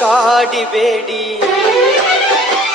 ಕಾಡಿಬೇಡಿ.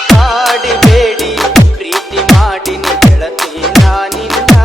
ಕಾಡಿಬೇಡಿ ಪ್ರೀತಿ ಮಾಡಿನ ಗೆಳತಿ ನಾನಿನ್ನ.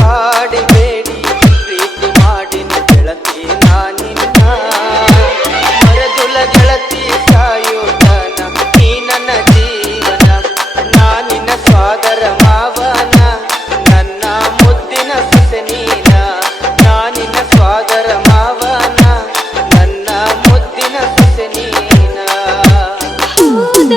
ಕಾಡಿಬೇಡಿ ಪ್ರೀತಿ ಮಾಡಿನ ಗೆಳತಿ ನಾನಿನ್ನ.